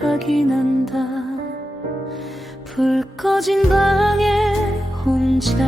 하긴 한다 불 꺼진 방에 혼자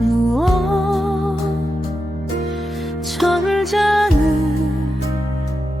누워 천장을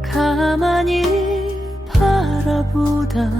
가만히 바라보다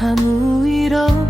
아무 일 없.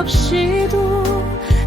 없이도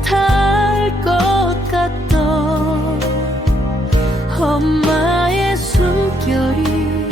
닿을 것 같던 엄마의 숨결이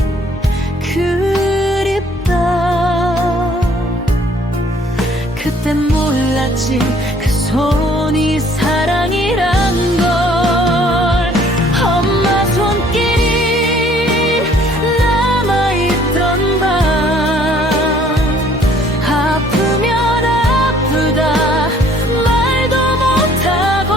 그립다. 그땐 몰랐지 그 손이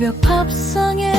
새벽 밥상에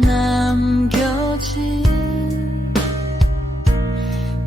남겨진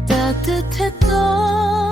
따뜻했던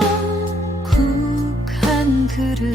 국한 그릇.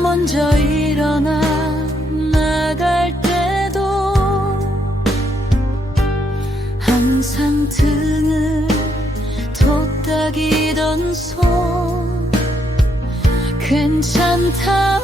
먼저 일어나 나갈 때도 항상 등을 돋닥이던 손 괜찮다.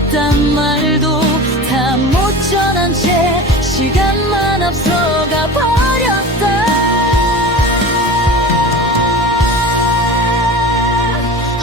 고맙단 말도 다 못 전한 채 시간만 앞서가 버렸다.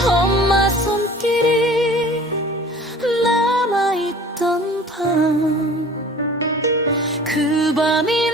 엄마 손길이 남아있던 밤 그 밤이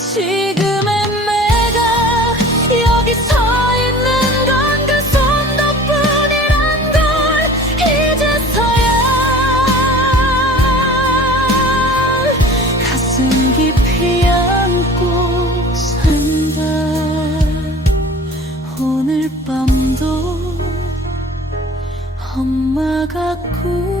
jaga ku